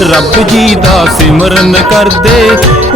ਰੱਬ ਜੀ ਦਾ ਸਿਮਰਨ ਕਰਦੇ,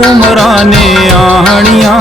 ਉਮਰਾਂ ਨੇ ਆਹਣੀਆਂ।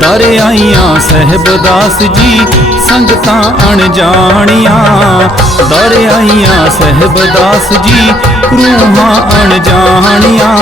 ਦਰ ਆਈਆਂ ਸਹਿਬਦਾਸ ਜੀ, ਸੰਗਤਾਂ ਅਣਜਾਣੀਆਂ। ਦਰ ਆਈਆਂ ਸਹਿਬਦਾਸ ਜੀ, ਰੂਹਾਂ ਅਣਜਾਣੀਆਂ।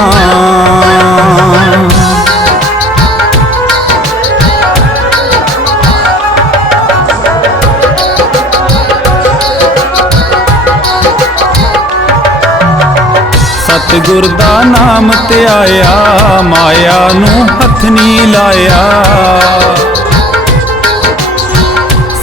ਸਤਿਗੁਰ ਦਾ ਨਾਮ ਤੇ ਆਇਆ, ਮਾਇਆ ਨੂੰ ਹੱਥ ਨਹੀਂ ਲਾਇਆ।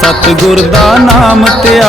ਸਤਿਗੁਰ ਦਾ ਨਾਮ ਤੇ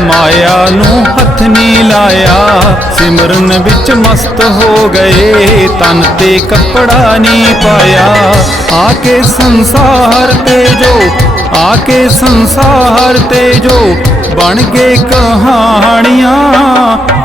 ਮਾਇਆ ਨੂੰ ਹੱਥ ਨਹੀਂ ਲਾਇਆ। ਸਿਮਰਨ ਵਿੱਚ ਮਸਤ ਹੋ ਗਏ, ਤਨ ਤੇ ਕੱਪੜਾ ਨਹੀਂ ਪਾਇਆ। ਆ ਕੇ ਸੰਸਾਰ ਤੇ ਜੋ ਆ ਕੇ ਸੰਸਾਰ ਤੇ ਜੋ, ਬਣ ਕੇ ਕਹਾਣੀਆਂ।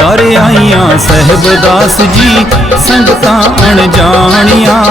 ਦਰ ਆਈਆਂ ਸਹਿਬਦਾਸ ਜੀ, ਸੰਗਤਾਂ ਅਣਜਾਣੀਆਂ।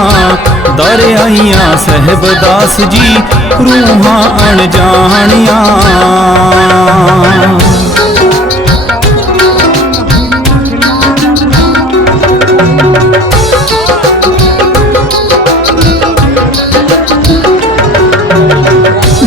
ਦਰ ਆਈਆਂ ਸਹਿਬਦਾਸ ਜੀ, ਰੂਹਾਂ ਅਣਜਾਣੀਆਂ।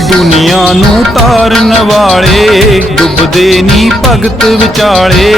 ਦੁਨੀਆ ਨੂੰ ਤਾਰਨ ਵਾਲੇ, ਡੁੱਬਦੇ ਨੀ ਭਗਤ ਵਿਚਾਲੇ।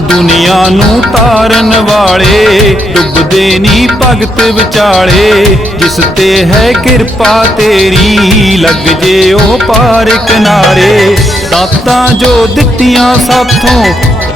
ਦੁਨੀਆ ਨੂੰ ਤਾਰਨ ਵਾਲੇ, ਡੁੱਬਦੇ ਨੀ ਭਗਤ ਵਿਚਾਲੇ। ਜਿਸ ਤੇ ਹੈ ਕਿਰਪਾ ਤੇਰੀ, ਲੱਗ ਜੇ ਉਹ ਪਾਰ ਕਿਨਾਰੇ। ਦਾਤਾਂ ਜੋ ਦਿੱਤੀਆਂ ਸਾਥੋਂ,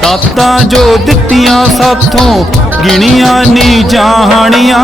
ਦਾਤਾਂ ਜੋ ਦਿੱਤੀਆਂ ਸਾਥੋਂ ਗਿਣੀਆਂ ਨਹੀਂ ਜਾਣੀਆਂ।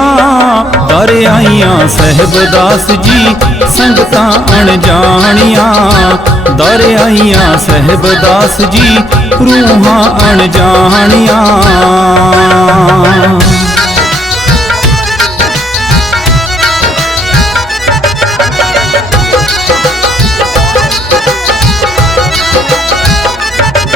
ਦਰਿਆਈਆਂ ਸਹਿਬਦਾਸ ਜੀ ਸੰਗਤਾਂ ਅਣਜਾਣੀਆਂ। ਦਰਿਆਈਆਂ ਸਹਿਬਦਾਸ ਜੀ ਰੂਹਾਂ ਅਣਜਾਣੀਆਂ।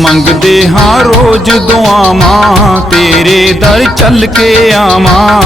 ਮੰਗਦੇ ਹਾਂ ਰੋਜ਼ ਦੁਆਵਾਂ, ਤੇਰੇ ਦਰ ਚੱਲ ਕੇ ਆਵਾਂ।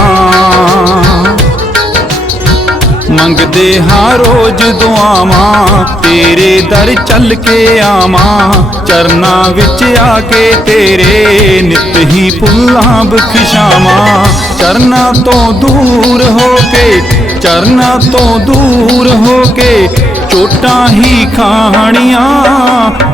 ਮੰਗਦੇ ਹਾਂ ਰੋਜ਼ ਦੁਆਵਾਂ, ਤੇਰੇ ਦਰ ਚੱਲ ਕੇ ਆਵਾਂ। ਚਰਨਾਂ ਵਿੱਚ ਆ ਕੇ ਤੇਰੇ ਨਿਤ ਹੀ ਫੁੱਲਾਂ ਬਖਸ਼ਾਵਾਂ। ਚਰਨਾਂ ਤੋਂ ਦੂਰ ਹੋ ਕੇ, ਚਰਨਾਂ ਤੋਂ ਦੂਰ ਹੋ ਕੇ ਚੋਟਾਂ ਹੀ ਕਹਾਣੀਆਂ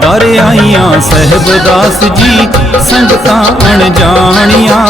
ਦਰ ਆਈਆਂ ਸਹਿਬਦਾਸ ਜੀ, ਸੰਗਤਾਂ ਅਣਜਾਣੀਆਂ।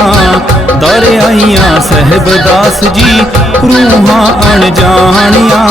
ਦਰ ਆਈਆਂ ਸਹਿਬਦਾਸ ਜੀ, ਰੂਹਾਂ ਅਣਜਾਣੀਆਂ।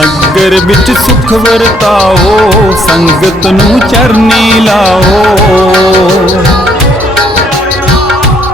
ਨਗਰ ਵਿੱਚ ਸੁਖ ਵਰਤਾਓ, ਸੰਗਤ ਨੂੰ ਚਰਨੀ ਲਾਓ।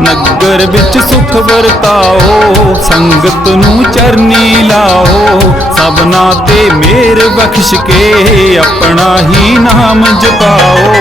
ਨਗਰ ਵਿੱਚ ਸੁਖ ਵਰਤਾਓ, ਸੰਗਤ ਨੂੰ ਚਰਨੀ ਲਾਓ। ਸਭਨਾ ਤੇ ਮੇਰ ਬਖਸ਼ ਕੇ ਆਪਣਾ ਹੀ ਨਾਮ ਜਪਾਓ।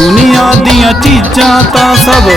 ਦੁਨੀਆ ਦੀਆਂ ਚੀਜ਼ਾਂ ਤਾਂ ਸਭ,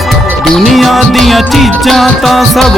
ਦੁਨੀਆ ਦੀਆਂ ਚੀਜ਼ਾਂ ਤਾਂ ਸਭ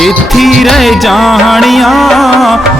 ਇੱਥੀ ਰਹਿ ਜਾਣੀਆਂ।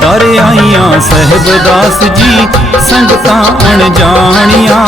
ਦਰ ਆਈਆਂ ਸਹਿਬਦਾਸ ਜੀ, ਸੰਗਤਾਂ ਅਣਜਾਣੀਆਂ।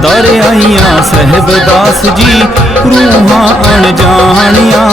ਦਰ ਆਈਆਂ ਸਹਿਬਦਾਸ ਜੀ, ਰੂਹਾਂ ਅਣਜਾਣੀਆਂ।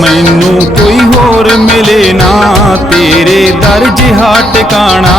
ਮੈਨੂੰ ਕੋਈ ਹੋਰ ਮਿਲੇ ਨਾ, ਤੇਰੇ ਦਰ ਜਿਹਾ ਟਿਕਾਣਾ।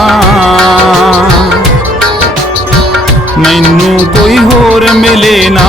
ਮੈਨੂੰ ਕੋਈ ਹੋਰ ਮਿਲੇ ਨਾ,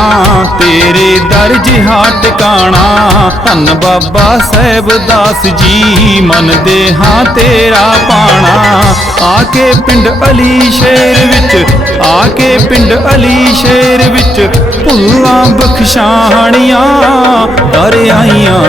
ਤੇਰੇ ਦਰ ਜਿਹਾ ਟਿਕਾਣਾ। ਧੰਨ ਬਾਬਾ ਸਾਹਿਬ ਦਾਸ ਜੀ, ਮੰਨਦੇ ਹਾਂ ਤੇਰਾ ਪਾਣਾ। ਆ ਕੇ ਪਿੰਡ ਅਲੀ ਸ਼ੇਰ ਵਿੱਚ, ਆ ਕੇ ਪਿੰਡ ਅਲੀ ਸ਼ੇਰ ਵਿੱਚ, ਭੁੱਲਾਂ ਬਖਸ਼ਾਣੀਆਂ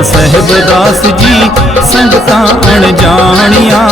ਸਹਿਬਦਾਸ ਜੀ ਸੰਗਤਾਂ ਅਣਜਾਣੀਆਂ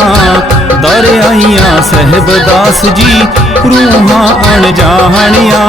ਦਰ ਆਈਆਂ ਸਹਿਬਦਾਸ ਜੀ ਰੂਹਾਂ ਅਣਜਾਣੀਆਂ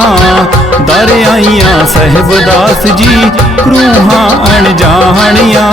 ਦਰਿਆਈਆਂ ਸਹਿਬਦਾਸ ਜੀ ਰੂਹਾਂ ਅਣਜਾਣੀਆਂ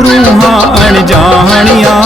ਰੂਹਾਂ ਅਣਜਾਣੀਆਂ